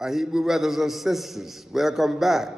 Our Hebrew brothers and sisters, welcome back.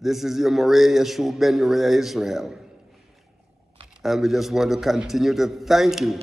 This is your Moreh Yeshua Ben Uriah Israel. And we just want to continue to thank you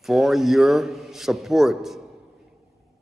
for your support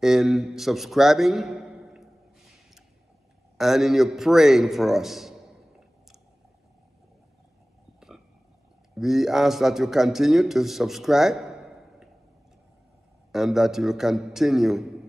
in subscribing and in your praying for us. We ask that you continue to subscribe and that you will continue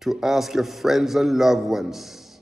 to ask your friends and loved ones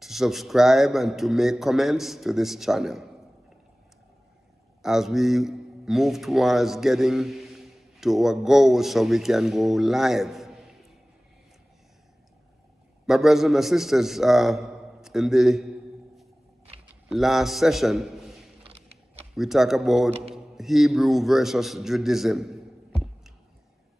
to subscribe and to make comments to this channel as we move towards getting to our goal so we can go live. My brothers and my sisters, uh, in the last session, we talk about Hebrew versus Judaism.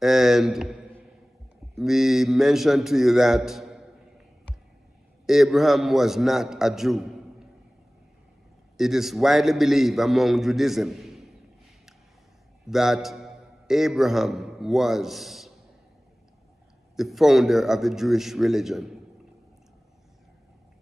And we mentioned to you that Abraham was not a Jew. It is widely believed among Judaism that Abraham was the founder of the Jewish religion.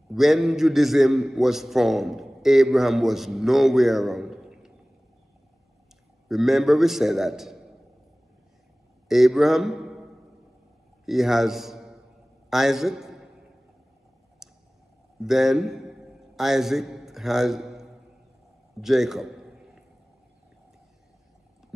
When Judaism was formed, Abraham was nowhere around. Remember, we said that Abraham, he has Isaac, then Isaac has Jacob.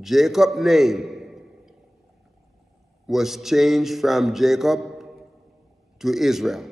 Jacob's name was changed from Jacob to Israel.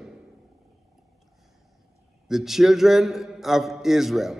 The children of Israel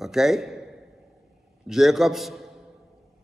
Okay? Jacob's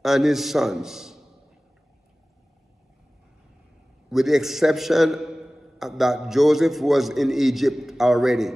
and his sons, with the exception that Joseph was in Egypt already.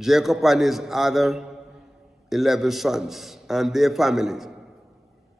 Jacob and his other 11 sons and their families,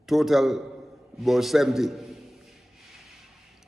total about 70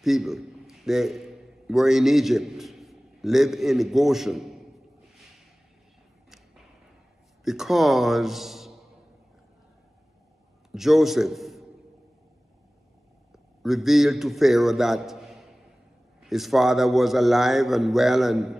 people. They were in Egypt, lived in Goshen. Because Joseph revealed to Pharaoh that his father was alive and well and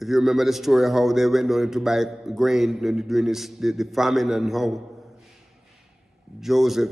if you remember the story how they went on to buy grain during this, the, the famine and how Joseph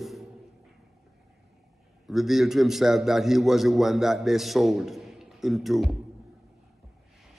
revealed to himself that he was the one that they sold into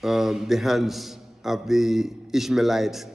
um, the hands of the Ishmaelites,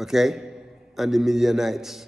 okay, and the Midianites.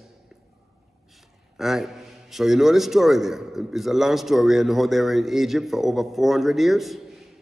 All right, so you know the story there. It's a long story and how they were in Egypt for over 400 years,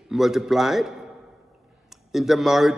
multiplied, intermarried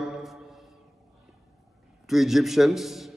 to Egyptians,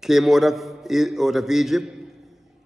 came out of, out of Egypt,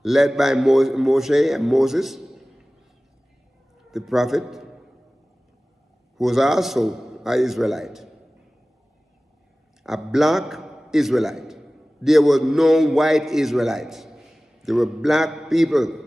led by Moshe and Moses, the prophet, who was also an Israelite, a black Israelite. There were no white Israelites. There were black people.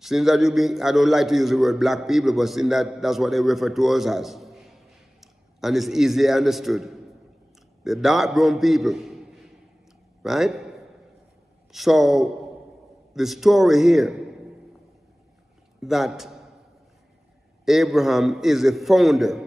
Since that you be, I don't like to use the word black people, but since that that's what they refer to us as. And it's easily understood. The dark brown people. Right? So the story here that Abraham is the founder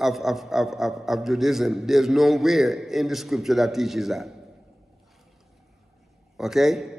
of, of, of, of, Judaism. There's nowhere in the scripture that teaches that. Okay?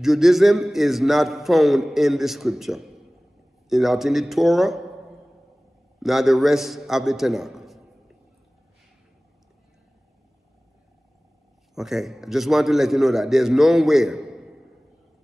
Judaism is not found in the scripture, not in the Torah, not the rest of the Tanakh. Okay, I just want to let you know that there's nowhere.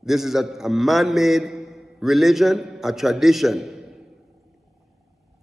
This is a, a man made religion, a tradition.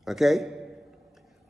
Okay?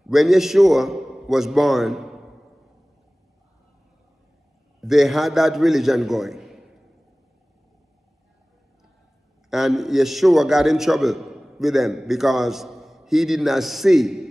When Yeshua was born, they had that religion going. And Yeshua got in trouble with them because he did not see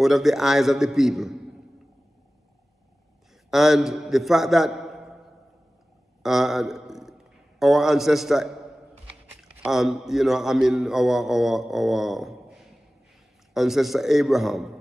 out of the eyes of the people. And the fact that uh, our ancestor, um, you know, I mean, our, our, our ancestor Abraham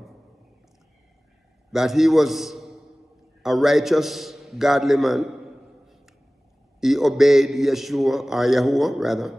that he was a righteous, godly man. He obeyed Yeshua, or Yahuwah rather,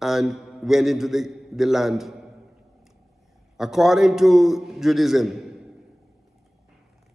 and went into the, the land. According to Judaism,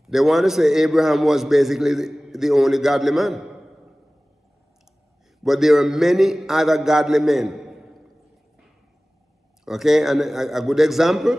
they want to say Abraham was basically the, the only godly man. But there are many other godly men. Okay, and a, a good example.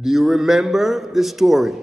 Do you remember the story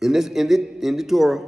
in, this, in, the, in the Torah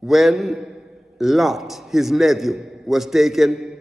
when Lot, his nephew, was taken?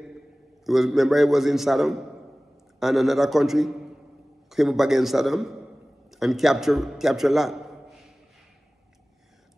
Was, remember, he was in Sodom and another country came up against Sodom and captured, captured Lot.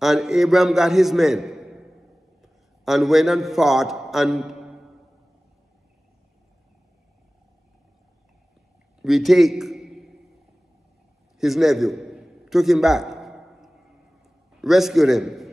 And Abraham got his men and went and fought and retake his nephew, took him back, rescued him.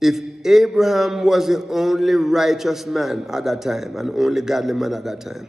If Abraham was the only righteous man at that time and only godly man at that time,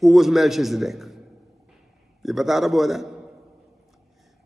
who was Melchizedek? You ever thought about that?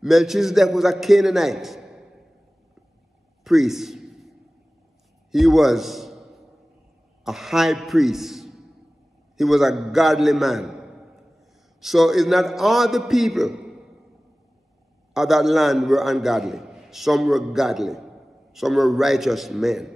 Melchizedek was a Canaanite priest. He was a high priest. He was a godly man. So it's not all the people of that land were ungodly. Some were godly. Some were righteous men.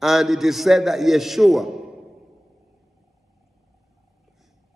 And it is said that Yeshua,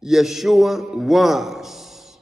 Yeshua was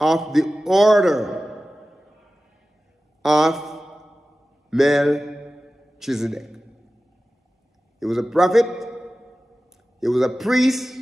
of the order of Melchizedek. He was a prophet, he was a priest,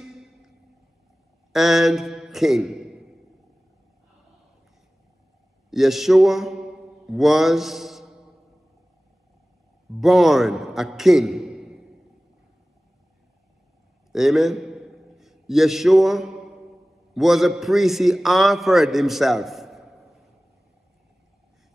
and king. Yeshua was born a king. Amen. Yeshua was a priest, he offered himself.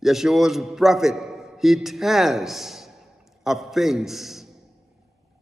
Yeshua was a prophet. He tells of things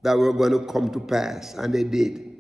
that were going to come to pass, and they did.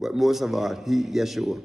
But most of all, he, Yeshua,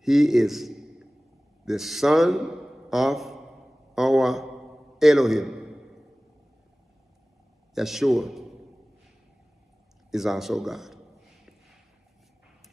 he is the son of our Elohim. Yeshua is also God.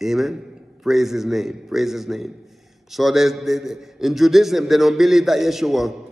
Amen. Praise his name. Praise his name. So there's, in Judaism, they don't believe that Yeshua,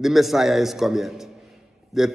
the Messiah, is come yet. They,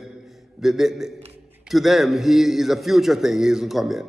they, they, to them, he is a future thing. He isn't come yet.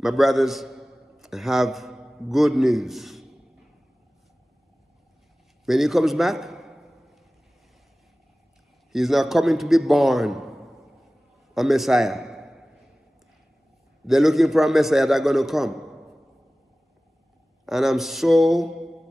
My brothers, have good news. When he comes back, he's not coming to be born a Messiah. They're looking for a Messiah that's going to come. And I'm so,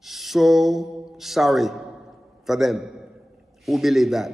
so sorry for them who believe that.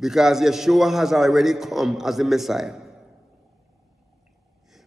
Because Yeshua has already come as the Messiah.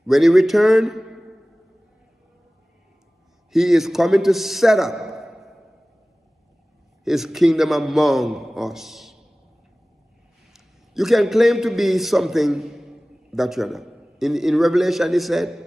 When he returns, he is coming to set up his kingdom among us. You can claim to be something that you're not. In, in Revelation, he said,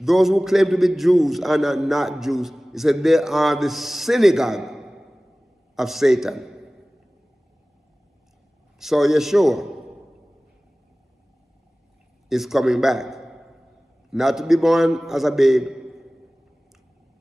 those who claim to be Jews and are not Jews, he said, they are the synagogue of Satan. So Yeshua is coming back. Not to be born as a babe.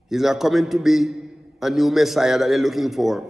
He's not coming to be a new Messiah that they're looking for.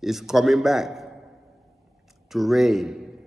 He's coming back to reign.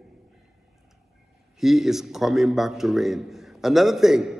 He is coming back to reign. Another thing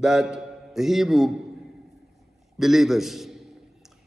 that Hebrew believers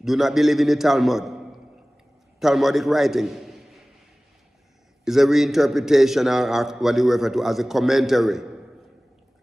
do not believe in the Talmud, Talmudic writing, is a reinterpretation or, what they refer to as a commentary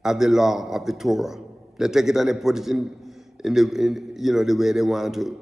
of the law of the Torah. They take it and they put it in, in the in, you know the way they want to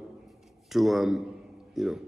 to um, you know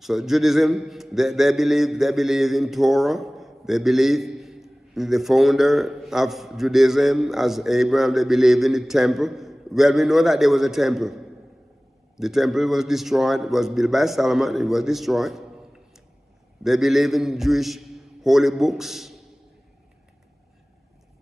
so Judaism, they, they believe they believe in Torah. They believe the founder of Judaism as Abraham. They believe in the temple. Well, we know that there was a temple. The temple was destroyed. It was built by Solomon. It was destroyed. They believe in Jewish holy books.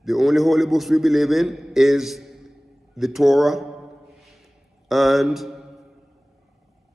The only holy books we believe in is the Torah and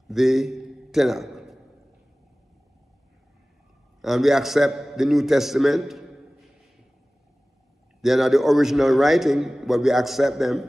the Tanakh. And we accept the New Testament. They are not the original writing, but we accept them.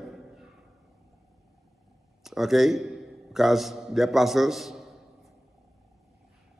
Okay? Because the apostles,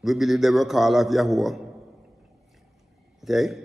we believe they were called of Yahweh. Okay?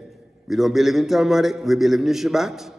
We don't believe in Talmudic, we believe in Shabbat.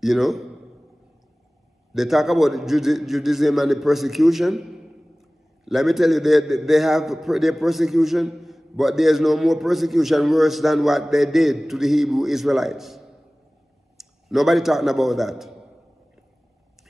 You know? They talk about Judaism and the persecution. Let me tell you, they, they have their persecution, but there's no more persecution worse than what they did to the Hebrew Israelites. Nobody talking about that.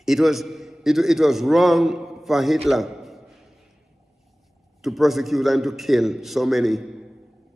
It was, it, it was wrong for Hitler to persecute and to kill so many.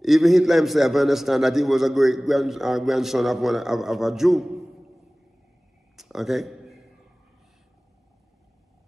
Even Hitler himself understand that he was a great grand, uh, grandson of, one, of, of a Jew. Okay?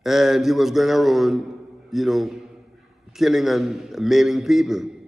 And he was going around, you know, killing and maiming people.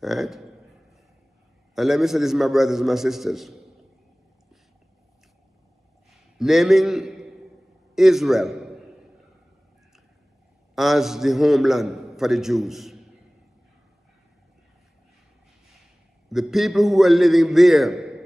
Right? And let me say this, my brothers and my sisters. Naming Israel as the homeland for the Jews. The people who are living there,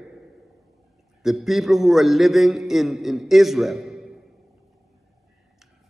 the people who are living in, in Israel,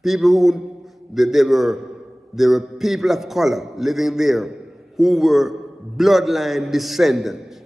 people who they were there were people of color living there who were bloodline descendants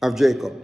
of Jacob.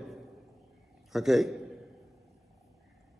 Okay?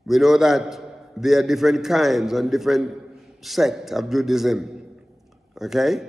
We know that there are different kinds and different sects of Judaism. Okay?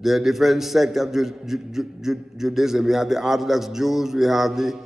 There are different sects of Ju Ju Ju Judaism. We have the Orthodox Jews, we have the,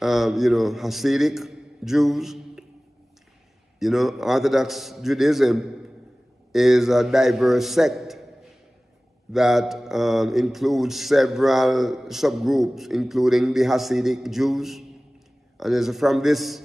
um, you know, Hasidic Jews. You know, Orthodox Judaism is a diverse sect that um, includes several subgroups, including the Hasidic Jews. And it's from this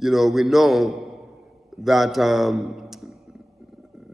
you know, we know that um,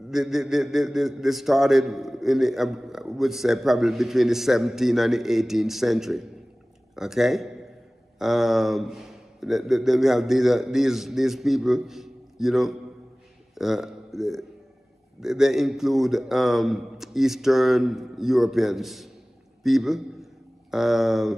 they, they, they, they, started in the, I would say probably between the 17th and the 18th century. Okay? Um, then we have these, uh, these, these people, you know, uh, they, include um, Eastern Europeans, people. Uh,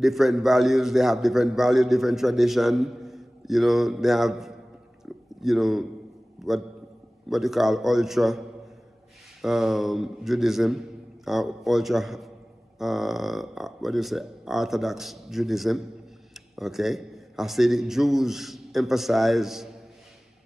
different values, they have different values, different tradition, you know, they have, you know, what what you call ultra um, Judaism, uh, ultra, uh, what do you say, Orthodox Judaism, okay? Hasidic Jews emphasize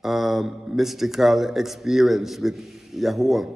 um, mystical experience with Yahweh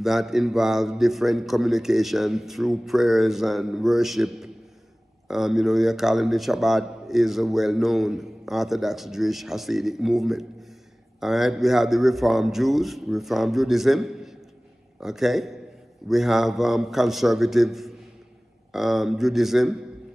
that involve different communication through prayers and worship. Um, you know, you call them the Chabad is a well-known Orthodox Jewish Hasidic movement. All right, we have the Reform Jews, Reform Judaism. Okay, we have um, conservative um, Judaism.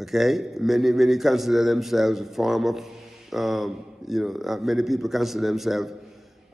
Okay, many many consider themselves a form of, um, you know, uh, many people consider themselves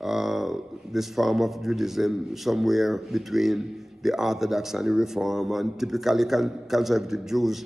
uh, this form of Judaism somewhere between the Orthodox and the Reform. And typically, con conservative Jews,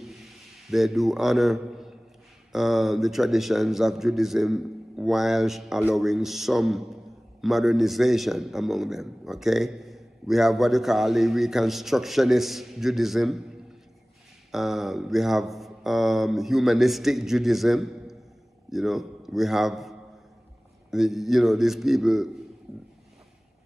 they do honor uh, the traditions of Judaism while allowing some modernization among them. Okay? We have what you call Reconstructionist Judaism. Uh, we have um, humanistic Judaism. You know, we have, the, you know, these people,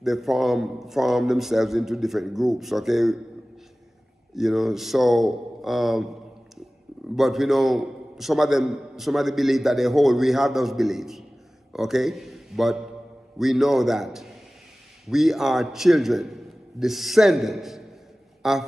they form, form themselves into different groups, okay? You know, so, um, but we know some of them, some of the belief that they hold, we have those beliefs, okay? But we know that we are children, descendants of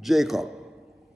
Jacob,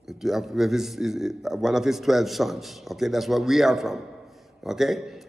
one of his 12 sons, okay? That's where we are from, okay?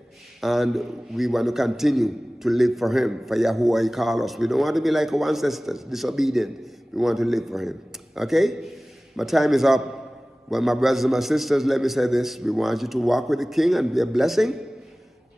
And we want to continue to live for him, for Yahuwah he called us. We don't want to be like our ancestors, disobedient. We want to live for him, okay? My time is up. Well, my brothers and my sisters, let me say this. We want you to walk with the King and be a blessing.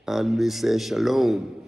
and we say shalom.